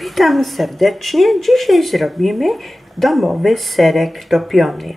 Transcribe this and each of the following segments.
Witam serdecznie. Dzisiaj zrobimy domowy serek topiony.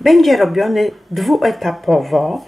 Będzie robiony dwuetapowo,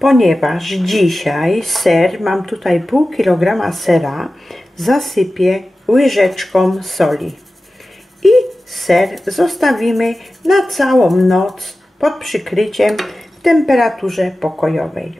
ponieważ dzisiaj ser, mam tutaj pół kilograma sera, zasypię łyżeczką soli. I ser zostawimy na całą noc pod przykryciem w temperaturze pokojowej.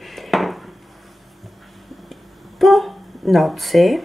Po nocy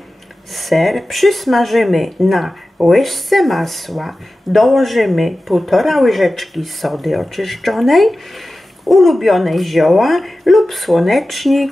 ser przysmażymy na łyżce masła, dołożymy półtora łyżeczki sody oczyszczonej, ulubione zioła lub słonecznik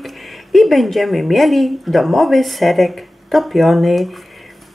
i będziemy mieli domowy serek topiony.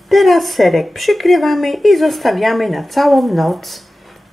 Teraz serek przykrywamy i zostawiamy na całą noc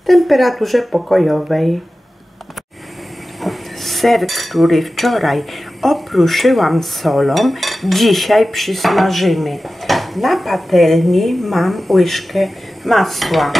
w temperaturze pokojowej. Ser, który wczoraj opruszyłam solą, dzisiaj przysmażymy. Na patelni mam łyżkę masła.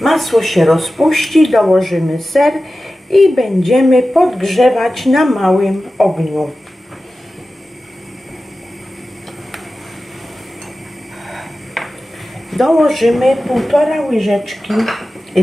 Masło się rozpuści, dołożymy ser i będziemy podgrzewać na małym ogniu. Dołożymy półtora łyżeczki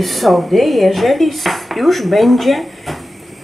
sody. Jeżeli już będzie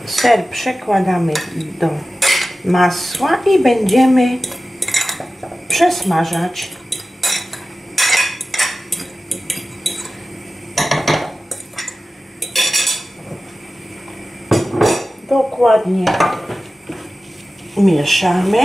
ser przekładamy do masła i będziemy przesmażać. Dokładnie mieszamy.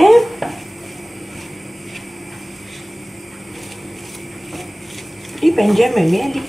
I będziemy mieli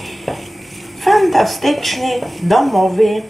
fantastyczny domowy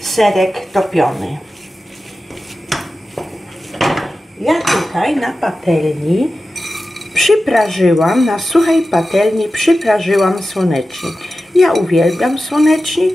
serek topiony. Ja tutaj na patelni przyprażyłam, na suchej patelni przyprażyłam słonecznik. Ja uwielbiam słonecznik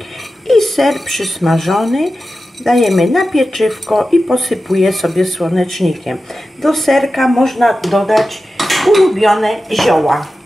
i ser przysmażony dajemy na pieczywko i posypuję sobie słonecznikiem. Do serka można dodać ulubione zioła.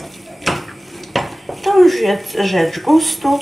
To już jest rzecz gustu.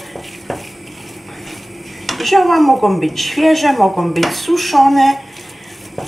Zioła mogą być świeże, mogą być suszone,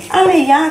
ale ja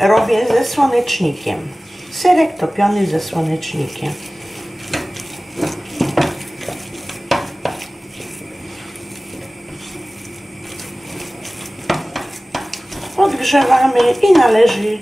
robię ze słonecznikiem. Serek topiony ze słonecznikiem. Podgrzewamy i należy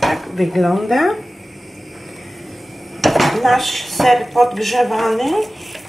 tak wygląda nasz ser podgrzewany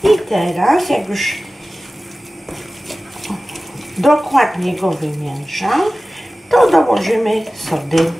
i teraz jak już dokładnie go wymieszam, to dołożymy sody.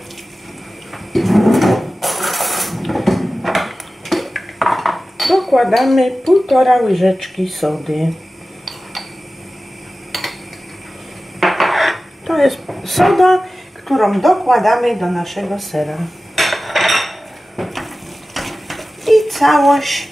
Dokładamy półtora łyżeczki sody. To jest soda, którą dokładamy do naszego sera. I całość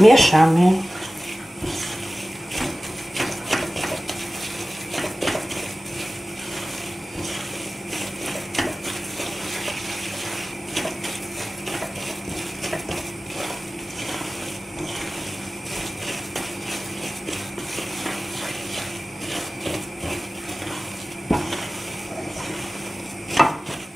mieszamy.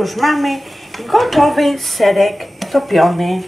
Już mamy gotowy serek topiony.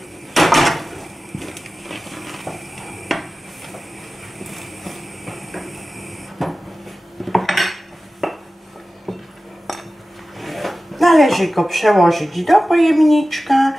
Należy go przełożyć do pojemniczka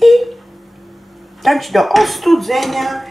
i dać do ostudzenia.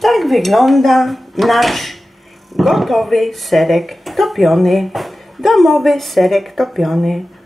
Tak wygląda nasz gotowy serek topiony domowy serek topiony.